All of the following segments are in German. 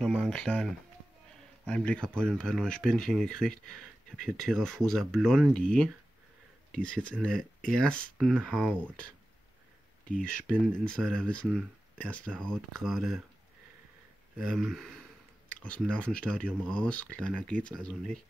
nochmal einen kleinen Einblick, habe heute ein paar neue Spinnchen gekriegt. Ich habe hier Terraphosa blondi, die ist jetzt in der ersten Haut. Die Spinneninsider wissen, erste Haut gerade ähm, aus dem Larvenstadium raus. Kleiner geht's also nicht.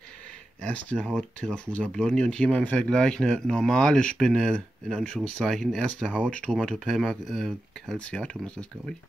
Erste Haut Terraphosa blondi und hier mal im Vergleich eine normale Spinne, in Anführungszeichen. Erste Haut Stromatopelma äh, calciatum ist das, glaube ich.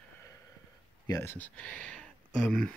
Ja, ist es. Ähm,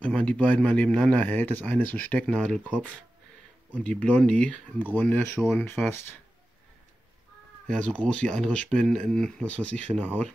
wenn man die beiden mal nebeneinander hält, das eine ist ein Stecknadelkopf und die Blondie im Grunde schon fast ja, so groß wie andere Spinnen in was weiß ich für eine Haut.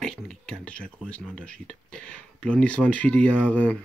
Echt ein gigantischer Größenunterschied. Blondies waren viele Jahre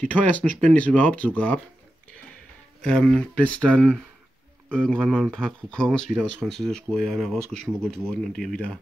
die teuersten Spinnen, die es überhaupt so gab. Ähm, bis dann irgendwann mal ein paar Kokons wieder aus Französisch-Guayana rausgeschmuggelt wurden und die wieder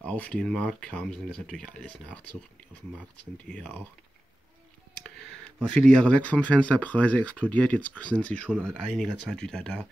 auf den Markt kamen. Sind das natürlich alles Nachzuchten, die auf dem Markt sind, die hier auch. War viele Jahre weg vom Fenster, Preise explodiert. Jetzt sind sie schon seit einiger Zeit wieder da,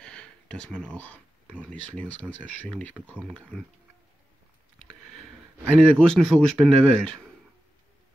dass man auch Blondies links ganz erschwinglich bekommen kann. Eine der größten Vogelspinnen der Welt.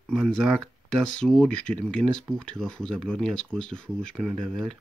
Man sagt das so, die steht im Guinness-Buch, Terraphosa blondi als größte Vogelspinne der Welt.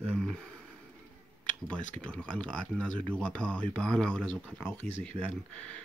Ähm, wobei es gibt auch noch andere Arten, Nasodora parahybana oder so, kann auch riesig werden.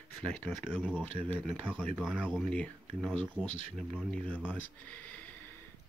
Vielleicht läuft irgendwo auf der Welt eine Parahybana rum, die genauso groß ist wie eine Blondie, wer weiß.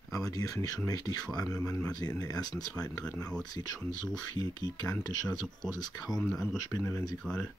Aber die finde ich schon mächtig, vor allem wenn man mal sie in der ersten, zweiten, dritten Haut sieht. Schon so viel gigantischer, so groß ist kaum eine andere Spinne, wenn sie gerade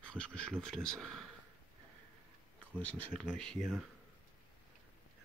frisch geschlüpft ist. Größenvergleich hier.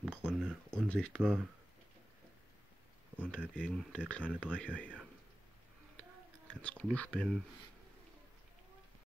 Im Grunde unsichtbar. Und dagegen der kleine Brecher hier. Ganz coole Spinnen.